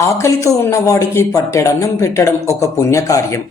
ఆకలితో ఉన్నవాడికి పట్టెడన్నం పెట్టడం ఒక పుణ్యకార్యం.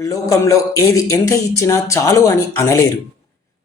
లోకంలో ఏది ఎంత ఇచ్చినా చాలు అని అనలేరు.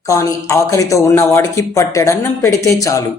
కానీ ఆకలితో ఉన్నవాడికి పట్టెడన్నం పెడితే చాలు.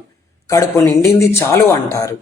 కడుపు నిండింది చాలు అంటారు.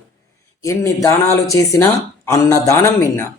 ఎన్ని దానాలు చేసినా అన్నదానం విన్నా.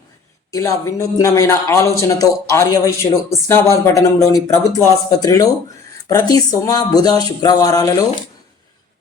ఇలా వినూత్నమైన ఆలోచనతో ఆర్యవైశ్యులు ఉస్నాబాద్ పట్టణంలోని ప్రభుత్వ ఆసుపత్రిలో ప్రతి సోమ బుధ శుక్రవారాలలో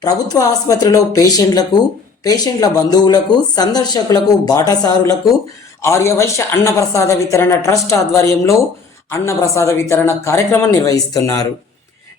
ప్రభుత్వ ఆసుపత్రిలో పేషెంట్లకు పేషెంట్ల బంధువులకు సందర్శకులకు బాటసారులకు ఆర్యవైశ్య అన్నప్రసాద వితరణ ట్రస్ట్ ఆధ్వర్యంలో అన్నప్రసాద వితరణ కార్యక్రమం నిర్వహిస్తున్నారు.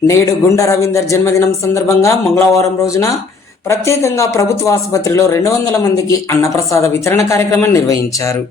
నేడు గుండ రవీందర్ జన్మదినం సందర్భంగా మంగళవారం రోజున ప్రత్యేకంగా ప్రభుత్వ ఆసుపత్రిలో రెండు వందల మందికి అన్నప్రసాద వితరణ కార్యక్రమం నిర్వహించారు.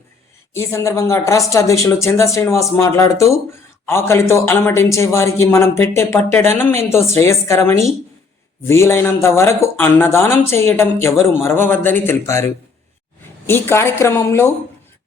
ఈ సందర్భంగా ట్రస్ట్ అధ్యక్షులు చంద శ్రీనివాస్ మాట్లాడుతూ ఆకలితో అలమటించే వారికి మనం పెట్టే పట్టెడన్నం ఎంతో శ్రేయస్కరమని వీలైనంత వరకు అన్నదానం చేయటం ఎవరు మరవవద్దని తెలిపారు. ఈ కార్యక్రమంలో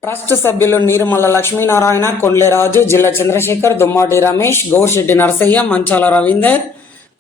ట్రస్ట్ సభ్యులు నిర్మల లక్ష్మీనారాయణ కొండ్లెరాజు జిల్లా చంద్రశేఖర్ దుమ్మాటి రమేష్ గౌర్శెట్టి నరసయ్య మంచాల రవీందర్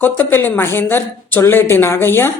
కొత్తపల్లి మహేందర్ చొల్లేటి నాగయ్య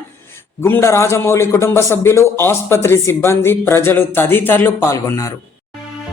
గుండ రాజమౌళి కుటుంబ సభ్యులు ఆసుపత్రి సిబ్బంది ప్రజలు తదితరులు పాల్గొన్నారు.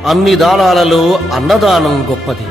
అన్ని దానాలలో అన్నదానం గొప్పది.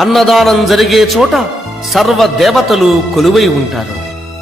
అన్నదానం జరిగే చోట సర్వ దేవతలు కొలువై ఉంటారు.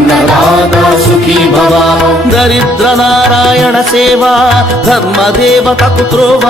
అన్నదాత సుఖీ భవ. దరిద్ర నారాయణ సేవ. ధర్మదేవతకు త్రోవ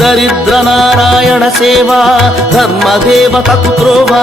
దరిద్ర నారాయణ సేవ. ధర్మదేవతకు త్రోవ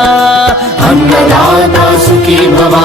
అన్నదాత సుఖీ భవ.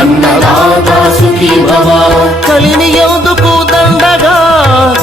అన్నదాత సుఖీ భవ. కలిని ఎందుకు దండగా?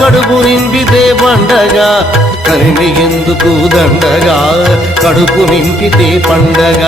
కడుపు నిండితే పండగా. కలిని ఎందుకు దండగా? కడుపు నింపితే పండగ.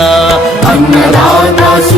అన్నదాత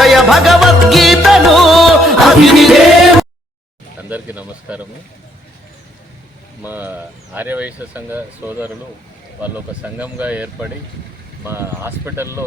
అక్షయ భగవద్గీతను అందరికీ నమస్కారము. మా ఆర్యవైశ్య సంఘ సోదరులు వాళ్ళు ఒక సంఘంగా ఏర్పడి మా హాస్పిటల్లో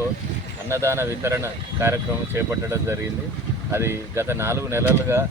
అన్నదాన వితరణ కార్యక్రమం చేపట్టడం జరిగింది. అది గత నాలుగు నెలలుగా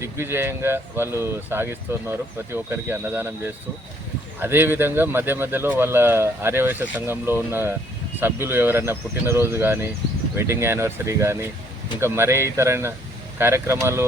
దిగ్విజయంగా వాళ్ళు సాగిస్తున్నారు ప్రతి ఒక్కరికి అన్నదానం చేస్తూ. అదేవిధంగా మధ్య మధ్యలో వాళ్ళ ఆర్యవైశ్య సంఘంలో ఉన్న సభ్యులు ఎవరైనా పుట్టినరోజు కానీ వెడ్డింగ్ యానివర్సరీ కానీ ఇంకా మరే ఇతరైన కార్యక్రమాలు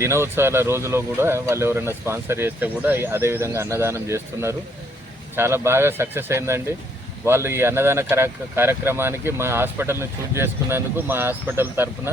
దినోత్సవాల రోజులో కూడా వాళ్ళు ఎవరైనా స్పాన్సర్ చేస్తే కూడా అదే విధంగా అన్నదానం చేస్తున్నారు. చాలా బాగా సక్సెస్ అయిందండి. వాళ్ళు ఈ అన్నదాన కార్యక్రమానికి మా హాస్పిటల్ని చూజ్ చేసుకున్నందుకు మా హాస్పిటల్ తరపున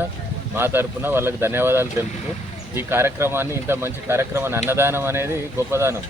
మా తరపున వాళ్ళకి ధన్యవాదాలు తెలుపుతూ ఈ కార్యక్రమాన్ని ఇంత మంచి కార్యక్రమాన్ని అన్నదానం అనేది గొప్పదానం.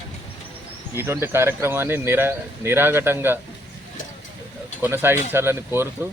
ఇటువంటి కార్యక్రమాన్ని నిరా నిరాఘటంగా కొనసాగించాలని కోరుతూ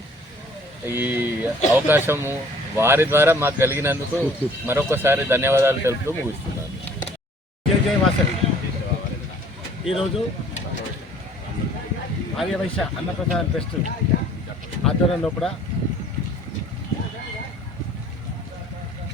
ఈ అవకాశము వారి ద్వారా మాకు కలిగినందుకు మరొకసారి ధన్యవాదాలు తెలుపుతూ ముగిస్తున్నాను. జై జై వాసవి. ఈరోజు ఆర్యవైశ్య అన్నప్రసాదం ట్రస్ట్ ఆధ్వర్యంలో కూడా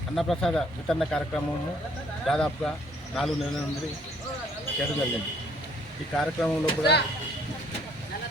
అన్నప్రసాద వితరణ కార్యక్రమము దాదాపుగా నాలుగు నెలల నుండి చేయడం జరిగింది. ఈ కార్యక్రమంలో కూడా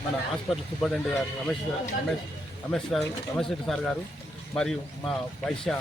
మన హాస్పిటల్ సూపరింటెండెంట్ గారు రమేష్ గారు- రమేష్ రమేష్ గారు రమేష్ సార్ గారు మరియు మా వైశ్య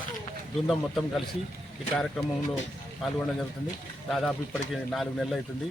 బృందం మొత్తం కలిసి ఈ కార్యక్రమంలో పాల్గొనడం జరుగుతుంది. దాదాపు ఇప్పటికి నాలుగు నెలలు అవుతుంది.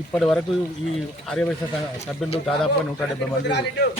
ఇప్పటి వరకు ఈ ఆర్యవైశ్య సభ్యులు దాదాపు నూట డెబ్బై మంది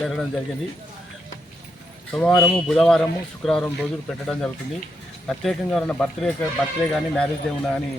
జరగడం జరిగింది. సోమవారము బుధవారము శుక్రవారం రోజులు పెట్టడం జరుగుతుంది. ప్రత్యేకంగా ఉన్న బర్త్డే బర్త్డే కానీ మ్యారేజ్ డే ఉన్నా కానీ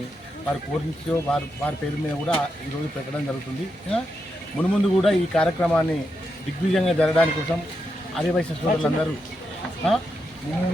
వారు కోరించో వారి వారి పేరు మీద కూడా ఈరోజు పెట్టడం జరుగుతుంది. మునుముందు కూడా ఈ కార్యక్రమాన్ని దిగ్విజయంగా జరగడానికి కోసం ఆదివాసీ సోదరులందరూ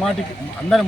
మాటికి అందరం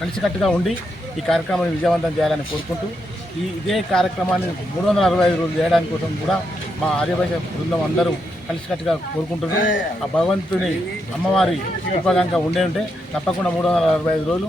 కలిసికట్టుగా ఉండి ఈ కార్యక్రమాన్ని విజయవంతం చేయాలని కోరుకుంటూ ఈ ఇదే కార్యక్రమాన్ని మూడు వందల అరవై ఐదు రోజులు చేయడానికి కోసం కూడా మా ఆర్యవైశ్య బృందం అందరూ కలిసికట్టుగా కోరుకుంటున్నారు. ఆ భగవంతుని అమ్మవారి కృపగంగా ఉండే ఉంటే తప్పకుండా మూడు వందల అరవై ఐదు రోజులు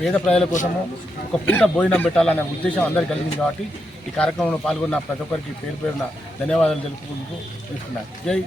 పేద ప్రజల కోసము ఒక పూట భోజనం పెట్టాలనే ఉద్దేశం అందరికీ కలిగింది కాబట్టి ఈ కార్యక్రమంలో పాల్గొన్న ప్రతి ఒక్కరికి పేరు పేరున ధన్యవాదాలు తెలుపుకుంటూ తీసుకున్నాను జై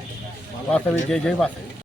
వాసవి జై జై వాసవి.